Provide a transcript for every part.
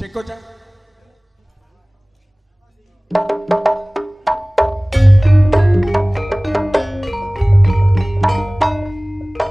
Ceko cah.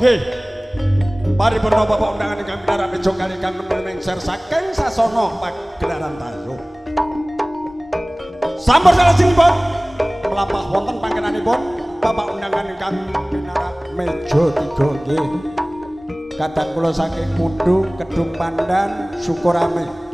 Nggih. Paripurna Bapak undangan ingkang pinarak meja kali kang mengser saking sasana pagelaran tayo. Sampun salajengipun melampah wonten panggenanipun Bapak undangan ingkang pinarak meja tiga nggih. Kadang kula saking Mundu, Kedung Pandan, Sukurame.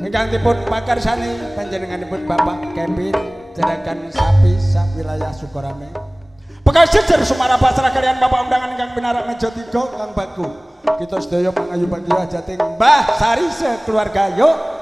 Ingkang dipun pakarsani panjenenganipun Bapak Kevin Jeragan Sapi sak wilayah Sukurame. Bekas jejer Sumara Basra kalian Bapak undangan ingkang pinarak meja tiga Kang Bagu. Kita sedaya pangayu panggih jating Mbah Sari sekeluarga yuk